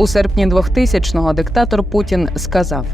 У серпні 2000-го диктатор Путін сказав.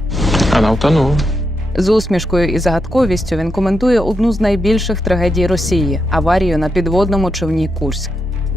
Она утонула. З усмішкою і загадковістю він коментує одну з найбільших трагедій Росії аварію на підводному човні Курськ.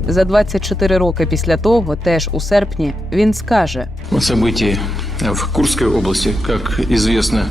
За 24 роки після того, теж у серпні, він скаже: события в Курской области. Как известно,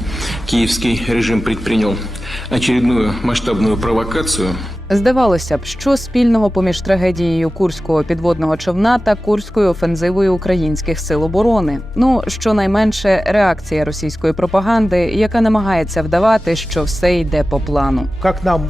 киевский режим предпринял очередную масштабную провокацию. Здавалося б, що спільного поміж трагедією курського підводного човна та курською офензивою українських сил оборони. Ну щонайменше реакція російської пропаганди, яка намагається вдавати, що все йде по плану. Как нам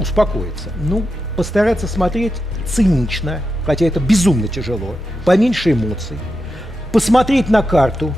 успокоиться? Ну, постараться смотреть цинично, хотя это безумно тяжело, поменьше эмоций, посмотреть на карту,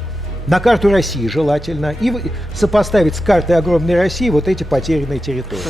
на карту России желательно, и в- сопоставить с картой огромной России вот эти потерянные территории.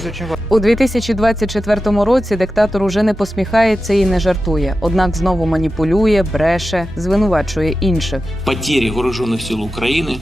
У 2024 році диктатор уже не посміхається і не жартує, однак знову маніпулює, бреше, звинувачує інших. потери вооруженных сил Украины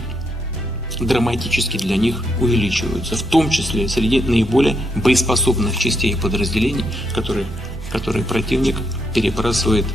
драматически для них увеличиваются, в том числе среди наиболее боеспособных частей и подразделений, которые, которые противник перебрасывает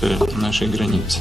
к нашей границе.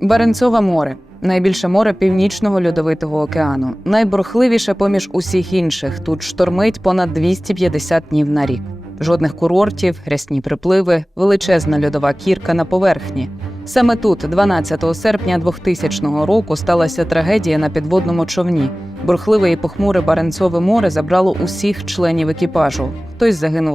Баренцове море найбільше море північного льодовитого океану, найбурхливіше поміж усіх інших. Тут штормить понад 250 днів на рік. Жодних курортів, рясні припливи, величезна льодова кірка на поверхні. Саме тут, 12 серпня 2000 року, сталася трагедія на підводному човні. Бурхливе і похмуре Баренцове море забрало усіх членів екіпажу. Хтось загинув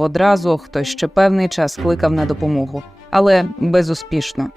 одразу, хтось ще певний час кликав на допомогу, але безуспішно.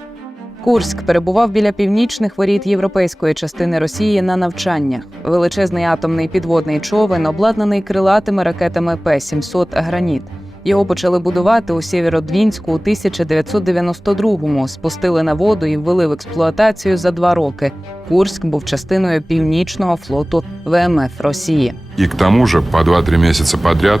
Курськ перебував біля північних воріт європейської частини Росії на навчаннях. Величезний атомний підводний човен, обладнаний крилатими ракетами П-700 Граніт. Його почали будувати у Сєвєродвінську у 1992-му, спустили на воду і ввели в експлуатацію за два роки. Курськ був частиною північного флоту ВМФ Росії. И к тому же по 2-3 месяца подряд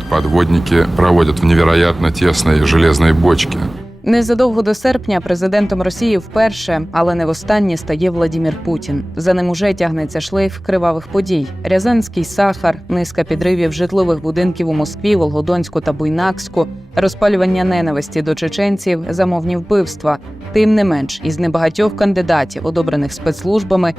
подводники проводят в невероятно тесной железной бочке. Незадовго до серпня президентом Росії вперше, але не востаннє, стає Владімір Путін. За ним уже тягнеться шлейф кривавих подій: Рязанський сахар, низка підривів житлових будинків у Москві, Волгодонську та Буйнакську, розпалювання ненависті до чеченців, замовні вбивства. Тим не менш, із небагатьох кандидатів, одобрених спецслужбами,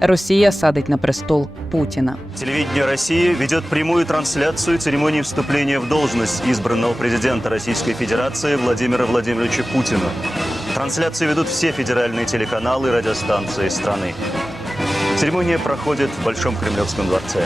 Росія садить на престол Путіна. Телевидение России ведет прямую трансляцию церемонии вступления в должность избранного президента Российской Федерации Владимира Владимировича Путина. Трансляцию ведут все федеральные телеканалы и радиостанции страны. Церемония проходит в Большом Кремлевском дворце.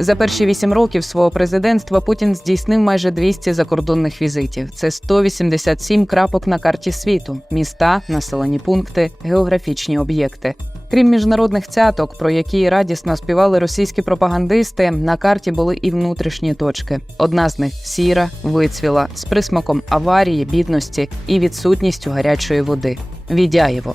За перші вісім років свого президентства Путін здійснив майже 200 закордонних візитів. Це 187 крапок на карті світу: міста, населені пункти, географічні об'єкти. Крім міжнародних цяток, про які радісно співали російські пропагандисти, на карті були і внутрішні точки. Одна з них сіра, вицвіла, з присмаком аварії, бідності і відсутністю гарячої води. Відяєво.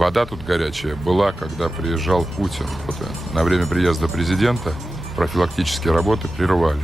Вода тут горячая была, когда приезжал Путин. Вот, э, на время приезда президента профилактические работы прервали.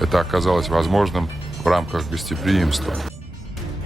Это оказалось возможным в рамках гостеприимства.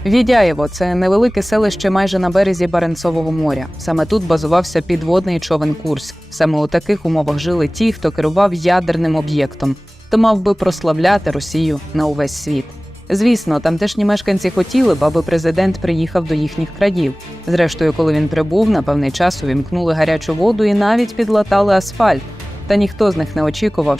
Відяєво це невелике селище майже на березі Баренцового моря. Саме тут базувався підводний човен Курськ. Саме у таких умовах жили ті, хто керував ядерним об'єктом, то мав би прославляти Росію на увесь світ. Звісно, тамтешні мешканці хотіли б, аби президент приїхав до їхніх країв. Зрештою, коли він прибув, на певний час увімкнули гарячу воду і навіть підлатали асфальт. Та ніхто з них не очікував,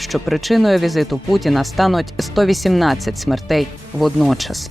що причиною візиту Путіна стануть 118 смертей водночас.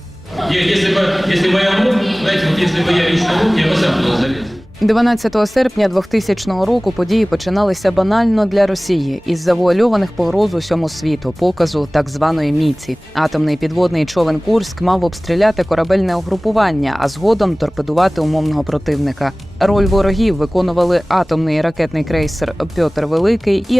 Я, если бы, если бы я мог, знаете, вот если бы я лично мог, я бы сам туда залез. 12 серпня 2000 року події починалися банально для Росії із завуальованих погроз усьому світу, показу так званої міці. Атомний підводний човен Курськ мав обстріляти корабельне угрупування, а згодом торпедувати умовного противника. Роль ворогів виконували атомний ракетний крейсер Пьотр Великий і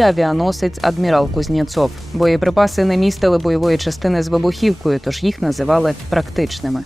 авіаносець Адмірал Кузнєцов. Боєприпаси не містили бойової частини з вибухівкою, тож їх називали практичними.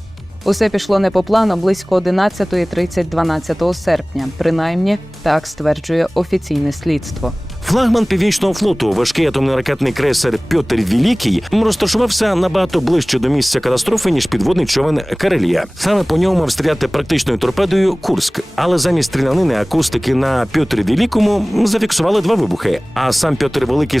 Усе пішло не по плану близько 11.30 12 серпня. Принаймні так стверджує офіційне слідство. Флагман північного флоту, важкий атомний ракетний крейсер Пьотр Великий, розташувався набагато ближче до місця катастрофи, ніж підводний човен Карелія. Саме по ньому мав стріляти практичною торпедою Курськ. Але замість стрілянини акустики на Пьотрі Великому зафіксували два вибухи. А сам Пьотр Великий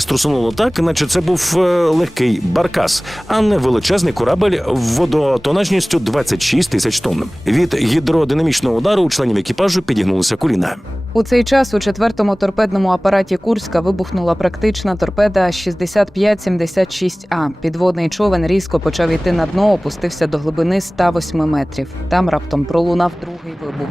струсунуло так, наче це був е, легкий баркас, а не величезний корабель водотонажністю 26 тисяч тонн. Від гідродинамічного удару у членів екіпажу підігнулися коліна. У цей час у четвертому торпедному апараті Курська вибухнула практична торпеда 6576А. Підводний човен різко почав йти на дно, опустився до глибини 108 метрів. Там раптом пролунав другий вибух.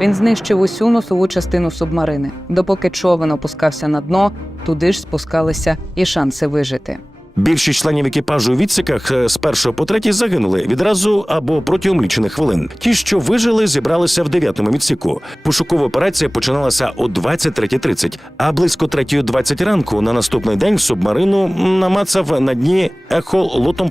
Він знищив усю носову частину субмарини. Допоки човен опускався на дно, туди ж спускалися і шанси вижити. Більшість членів екіпажу у відсіках е, з першого по третій загинули відразу або протягом лічених хвилин. Ті, що вижили, зібралися в дев'ятому відсіку. Пошукова операція починалася о 23.30, а близько 3.20 ранку на наступний день субмарину намацав на дні ехолотом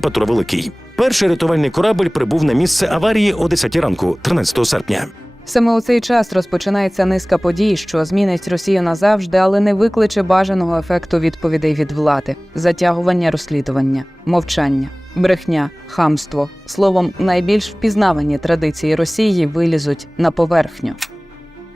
Петро Великий. Перший рятувальний корабль прибув на місце аварії о 10 ранку, 13 серпня. Саме у цей час розпочинається низка подій, що змінить Росію назавжди, але не викличе бажаного ефекту відповідей від влади: затягування розслідування, мовчання, брехня, хамство. Словом, найбільш впізнавані традиції Росії вилізуть на поверхню.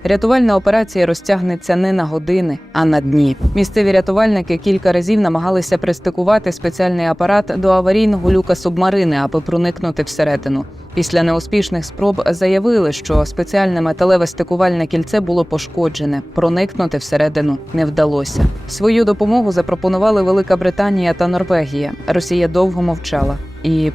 Рятувальна операція розтягнеться не на години, а на дні. Місцеві рятувальники кілька разів намагалися пристикувати спеціальний апарат до аварійного люка субмарини, аби проникнути всередину. Після неуспішних спроб заявили, що спеціальне металеве стикувальне кільце було пошкоджене. Проникнути всередину не вдалося. Свою допомогу запропонували Велика Британія та Норвегія. Росія довго мовчала і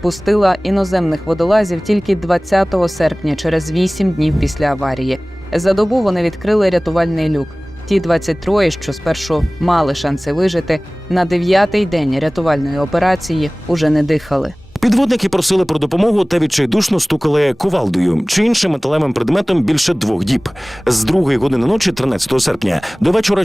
пустила іноземних водолазів тільки 20 серпня, через 8 днів після аварії. За добу вони відкрили рятувальний люк. Ті 23, що спершу мали шанси вижити, на дев'ятий день рятувальної операції уже не дихали. Підводники просили про допомогу та відчайдушно стукали кувалдою чи іншим металевим предметом більше двох діб з другої години ночі, 13 серпня, до вечора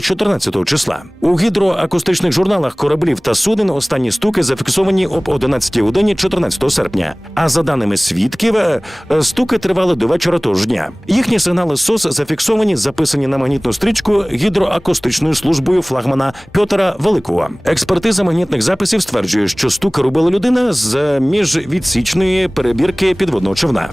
14 числа. У гідроакустичних журналах кораблів та суден останні стуки зафіксовані об 11 годині 14 серпня. А за даними свідків, е, стуки тривали до вечора того ж дня. Їхні сигнали СОС зафіксовані, записані на магнітну стрічку гідроакустичною службою флагмана Пьотера Великого. Експертиза магнітних записів стверджує, що стуки робила людина з міжвідсічної перебірки підводного човна.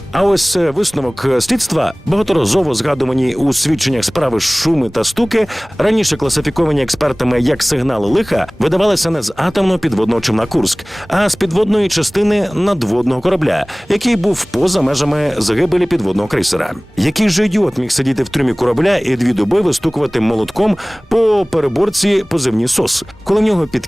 А ось е, висновок слідства, багаторазово згадувані у свідченнях справи шуми та стуки, раніше класифіковані експертами як сигнали лиха, видавалися не з атомного підводного човна Курськ, а з підводної частини надводного корабля, який був поза межами загибелі підводного крейсера. Який же ідіот міг сидіти в трюмі корабля і дві доби вистукувати молотком по переборці позивні сос, коли в нього під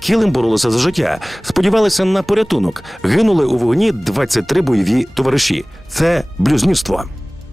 кілем боролися за життя, сподівалися на порятунок, гинули у вогні 23 бойові товариші. Це блюзнірство.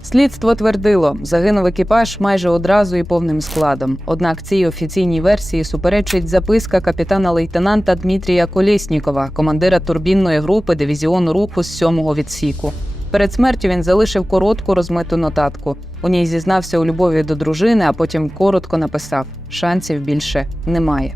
Слідство твердило, загинув екіпаж майже одразу і повним складом. Однак цій офіційній версії суперечить записка капітана-лейтенанта Дмитрія Колєснікова, командира турбінної групи дивізіону руху з сьомого відсіку. Перед смертю він залишив коротку розмиту нотатку. У ній зізнався у любові до дружини, а потім коротко написав: шансів більше немає.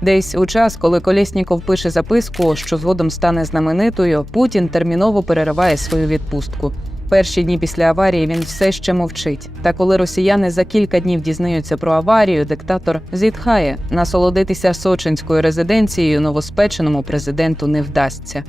Десь у час, коли Колєсніков пише записку, що згодом стане знаменитою, Путін терміново перериває свою відпустку. Перші дні після аварії він все ще мовчить. Та коли росіяни за кілька днів дізнаються про аварію, диктатор зітхає. Насолодитися сочинською резиденцією новоспеченому президенту не вдасться.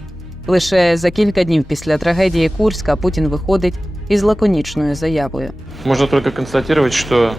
Лише за кілька днів після трагедії Курська Путін виходить із лаконічною заявою. Можно только констатировать, что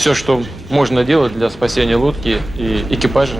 все, что можно делать для спасения лодки и экипажа,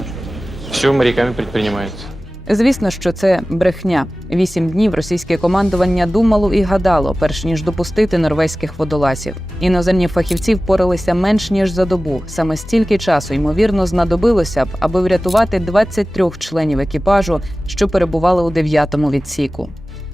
все моряками предпринимается. Звісно, що це брехня. Вісім днів російське командування думало і гадало, перш ніж допустити норвезьких водолазів. Іноземні фахівці впоралися менш ніж за добу. Саме стільки часу ймовірно знадобилося б, аби врятувати 23 членів екіпажу, що перебували у дев'ятому відсіку.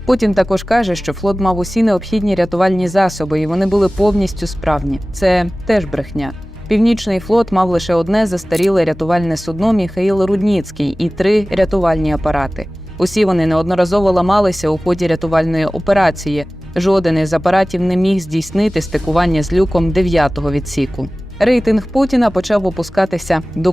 Путін також каже, що флот мав усі необхідні рятувальні засоби, і вони були повністю справні. Це теж брехня. Північний флот мав лише одне застаріле рятувальне судно Міхаїл Рудніцький і три рятувальні апарати. Усі вони неодноразово ламалися у ході рятувальної операції. Жоден із апаратів не міг здійснити стикування з люком дев'ятого відсіку. Рейтинг Путіна почав опускатися до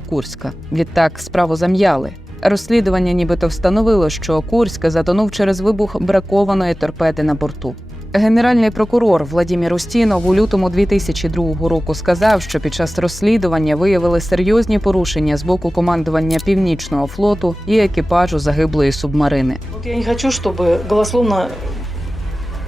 Курська. Відтак справу зам'яли. Розслідування нібито встановило, що Курськ затонув через вибух бракованої торпеди на борту. Генеральний прокурор Владімір Устінов у лютому 2002 року сказав, що під час розслідування виявили серйозні порушення з боку командування Північного флоту і екіпажу загиблої субмарини. Вот я не хочу, чтобы голословно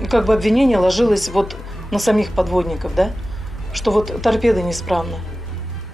ну, как бы обвинение ложилось вот на самих подводников, да? Что вот торпеды неисправны.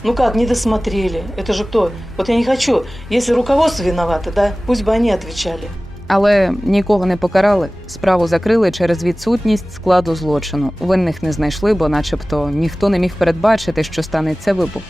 Ну как, не досмотрели. Это же кто? Вот я не хочу. Если руководство виновато, да, пусть бы они отвечали. Але нікого не покарали. Справу закрили через відсутність складу злочину. Винних не знайшли, бо, начебто, ніхто не міг передбачити, що станеться вибух.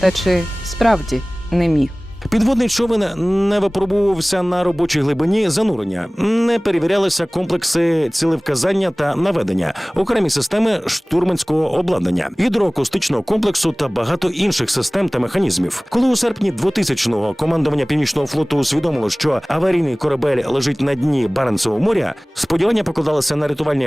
Та чи справді не міг? Підводний човен не випробовувався на робочій глибині занурення, не перевірялися комплекси цілевказання та наведення, окремі системи штурманського обладнання, гідроакустичного комплексу та багато інших систем та механізмів. Коли у серпні 2000-го командування північного флоту усвідомило, що аварійний корабель лежить на дні Баренцевого моря, сподівання покладалися на рятувальні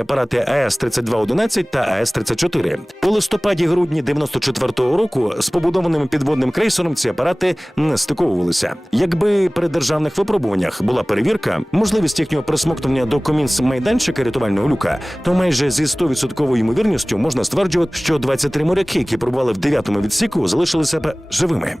апарати АЕС 3211 та АЕС 34 У листопаді-грудні 94-го року з побудованим підводним крейсером ці апарати не стиковувалися. Якби при державних випробуваннях була перевірка, можливість їхнього присмоктування до комінс майданчика рятувального люка, то майже зі 100% ймовірністю можна стверджувати, що 23 моряки, які пробували в 9-му відсіку, залишили себе живими.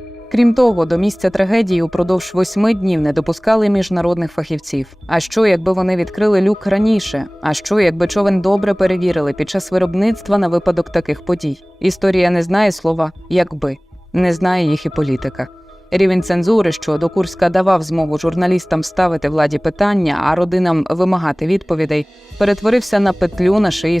Крім того, до місця трагедії упродовж восьми днів не допускали міжнародних фахівців. А що, якби вони відкрили люк раніше? А що, якби човен добре перевірили під час виробництва на випадок таких подій? Історія не знає слова якби, не знає їх і політика. Рівень цензури, що до Курська давав змогу журналістам ставити владі питання, а родинам вимагати відповідей, перетворився на петлю на шиї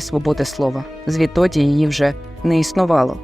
свободи слова. Звідтоді її вже не існувало.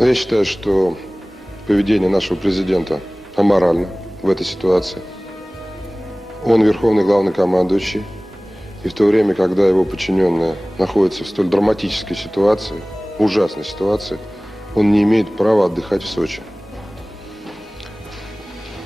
Я считаю, что поведение нашего президента аморально в этой ситуации. Он верховный главнокомандующий, и в то время, когда его подчиненные находятся в столь драматической ситуации, ужасной ситуации, он не имеет права отдыхать в Сочи.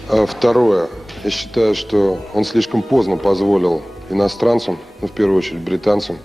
Второе, я считаю, что он слишком поздно позволил иностранцам, ну, в первую очередь британцам,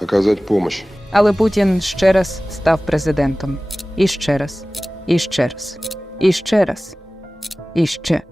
оказать помощь. Але Путін ще раз став президентом. І ще раз, і ще раз, і ще раз, і ще.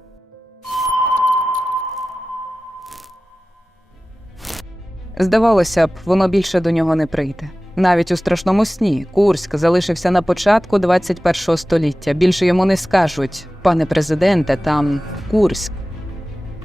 Здавалося б, воно більше до нього не прийде. Навіть у страшному сні Курськ залишився на початку 21-го століття. Більше йому не скажуть, пане президенте, там Курськ.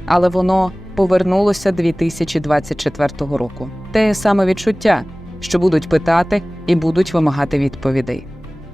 Але воно повернулося 2024 року. Те саме відчуття, що будуть питати і будуть вимагати відповідей.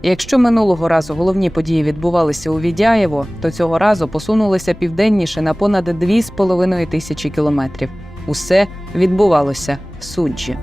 Якщо минулого разу головні події відбувалися у Відяєво, то цього разу посунулися південніше на понад 2,5 тисячі кілометрів. Усе відбувалося в суджі.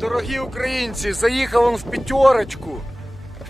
Дорогі українці, заїхав він в п'ятерочку.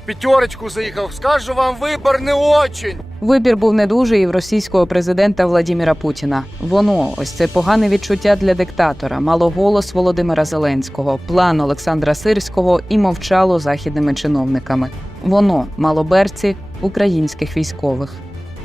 В п'ятерочку заїхав. Скажу вам, вибор не очень. Вибір був не дуже і в російського президента Владіміра Путіна. Воно, ось це погане відчуття для диктатора, мало голос Володимира Зеленського, план Олександра Сирського і мовчало західними чиновниками. Воно мало берці українських військових,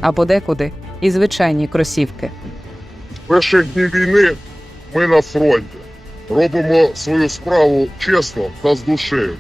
а подекуди і звичайні кросівки. перших днів війни ми на фронті. Робимо свою справу чесно та з душею.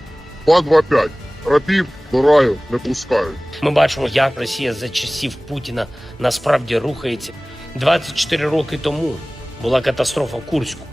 2-2-5. Рабів до раю не пускають. Ми бачимо, як Росія за часів Путіна насправді рухається. 24 роки тому була катастрофа в Курську.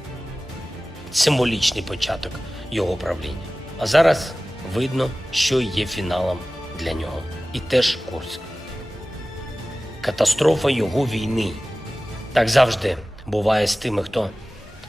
Символічний початок його правління. А зараз видно, що є фіналом для нього. І теж Курськ. Катастрофа його війни. Так завжди буває з тими, хто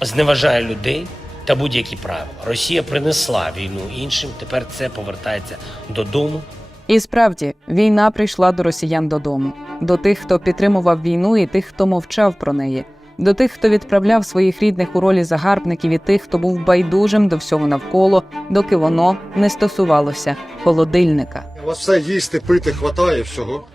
зневажає людей та будь-які правила. Росія принесла війну іншим, тепер це повертається додому І справді, війна прийшла до росіян додому, до тих, хто підтримував війну, і тих, хто мовчав про неї, до тих, хто відправляв своїх рідних у ролі загарбників, і тих, хто був байдужим до всього навколо, доки воно не стосувалося холодильника. У вас все їсти, пити хватає всього.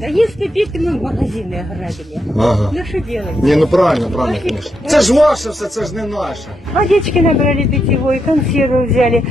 А если пить, мы магазины ограбили. Ага. Ну что делать? Ні, ну правильно, правильно, звісно. Це ж ваше все, це ж не наше. Водички набрали питьевой, консервы взяли.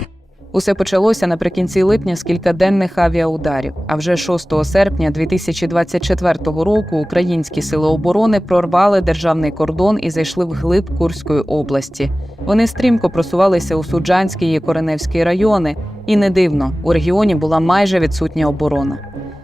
Усе почалося наприкінці липня з кількаденних авіаударів. А вже 6 серпня 2024 року українські сили оборони прорвали державний кордон і зайшли вглиб Курської області. Вони стрімко просувалися у Суджанський і Кореневський райони, і не дивно, у регіоні була майже відсутня оборона.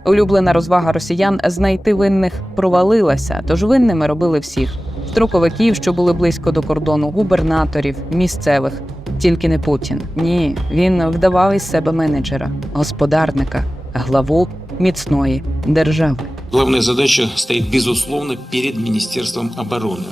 Улюблена розвага росіян знайти винних провалилася, тож винними робили всіх строковиків, що були близько до кордону, губернаторів, місцевих. Тільки не Путін. Ні, він вдавав із себе менеджера, господарника, главу міцної держави. Главная задача стоит, безусловно, перед Министерством обороны.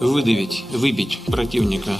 Выдавить, выбить противника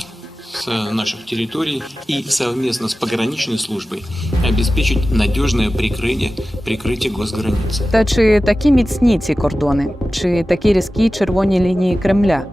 с наших территорий и совместно с пограничной службой обеспечить надежное прикрытие, прикрытие госграницы. Та чи такі міцні ці кордони, чи такі різкі червоні лінії Кремля?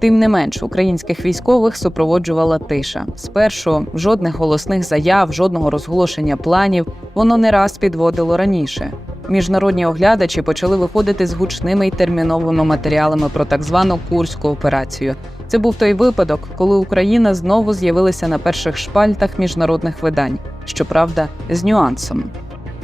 Тим не менш, українських військових супроводжувала тиша. Спершу жодних голосних заяв, жодного розголошення планів воно не раз підводило раніше. Міжнародні оглядачі почали виходити з гучними й терміновими матеріалами про так звану курську операцію. Це був той випадок, коли Україна знову з'явилася на перших шпальтах міжнародних видань, щоправда, з нюансом.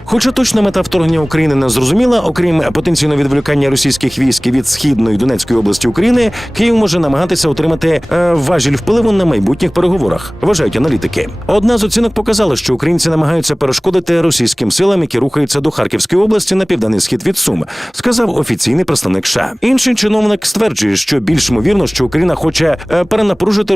Хоча точна мета вторгнення України не зрозуміла, окрім потенційного відволікання російських військ від східної Донецької області України, Київ може намагатися отримати е, важіль впливу на майбутніх переговорах, вважають аналітики. Одна з оцінок показала, що українці намагаються перешкодити російським силам, які рухаються до Харківської області на південний схід від Сум, сказав офіційний представник США. Інший чиновник стверджує, що більш ймовірно, що Україна хоче е, перенапружити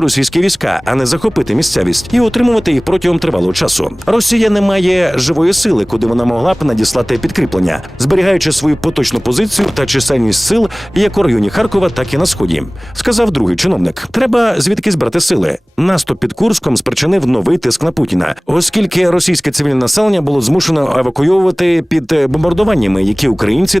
російські війська, а не захопити місцевість і утримувати їх протягом тривалого часу. Росія не має живої сили, куди вона могла б надіслати підкріплення, зберігаючи свою поточну позицію та чисельність сил як у районі Харкова, так і на сході. Сказав другий чиновник: треба звідки збрати сили. Наступ під Курском спричинив новий тиск на Путіна, оскільки російське цивільне населення було змушено евакуйовувати під бомбардуваннями, які українці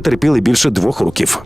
терпіли більше двох років.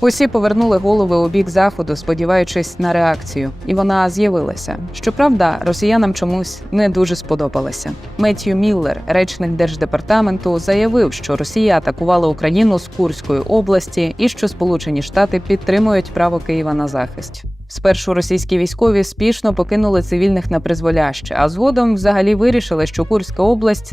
Усі повернули голови у бік заходу, сподіваючись на реакцію, і вона з'явилася. Щоправда, росіянам чомусь не дуже сподобалася. Меттью Міллер, речник держдепартаменту, заявив, що Росія атакувала Україну з Курської області і що Сполучені Штати підтримують право Києва на захист. Спершу російські військові спішно покинули цивільних на призволяще, а згодом взагалі вирішили, що Курська область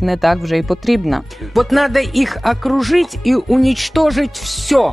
не так вже й потрібна. Вот надо их окружить и уничтожить все.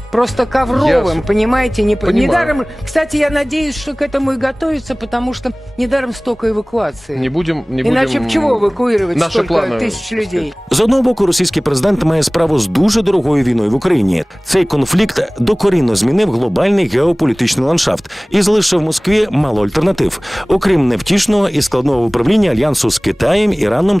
Просто ковровым, Я понимаете? Не, по- понимаю. недаром, кстати, я надеюсь, что к этому и готовится, потому что недаром столько эвакуации. Не будем, не Иначе будем б чего эвакуировать наши столько планы, тысяч людей? З одного боку, російський президент має справу з дуже дорогою війною в Україні. Цей конфлікт докорінно змінив глобальний геополітичний ландшафт і залишив Москві мало альтернатив, окрім невтішного і складного управління альянсу з Китаєм, Іраном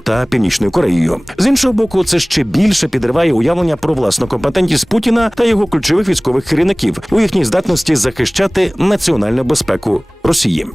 та Північною Кореєю. З іншого боку, це ще більше підриває уявлення про власну компетентність Путіна та його ключових військових керівників у їхній здатності захищати національну безпеку Росії.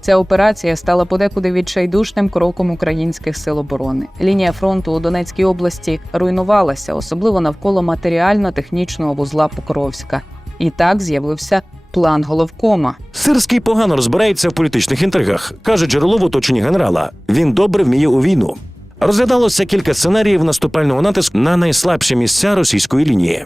Ця операція стала подекуди відчайдушним кроком українських сил оборони. Лінія фронту у Донецькій області руйнувалася, особливо навколо матеріально-технічного вузла Покровська. І так з'явився план головкома. Сирський погано розбирається в політичних інтригах, каже джерело в оточенні генерала. Він добре вміє у війну. Розглядалося кілька сценаріїв наступального натиску на найслабші місця російської лінії.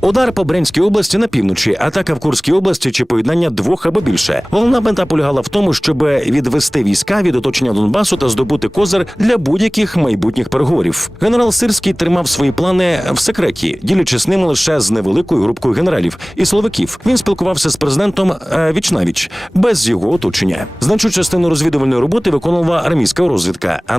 Удар по Брянській області на півночі, атака в Курській області чи поєднання двох або більше. Головна мета полягала в тому, щоб відвести війська від оточення Донбасу та здобути козир для будь-яких майбутніх переговорів. Генерал Сирський тримав свої плани в секреті, ділячись ними лише з невеликою групкою генералів і силовиків. Він спілкувався з президентом е, вічнавіч без його оточення. Значну частину розвідувальної роботи виконувала армійська розвідка, а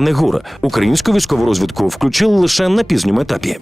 не ГУР. Українську військову розвідку включили лише на пізньому етапі.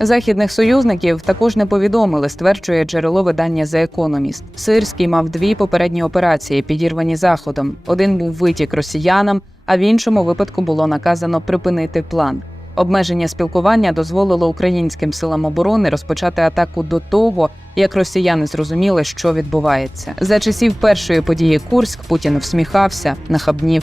Західних союзників також не повідомили, стверджує джерело видання The Economist. Сирський мав дві попередні операції, підірвані заходом. Один був витік росіянам, а в іншому випадку було наказано припинити план. Обмеження спілкування дозволило українським силам оборони розпочати атаку до того, як росіяни зрозуміли, що відбувається. За часів першої події Курськ Путін всміхався, нахабнів,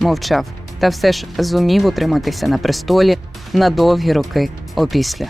мовчав, та все ж зумів утриматися на престолі на довгі роки опісля.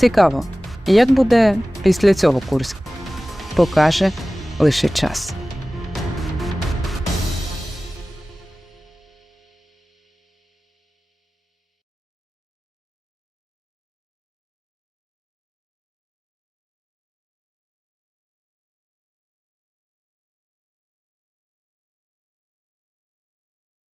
Цікаво, як буде після цього Курськ? Покаже лише час.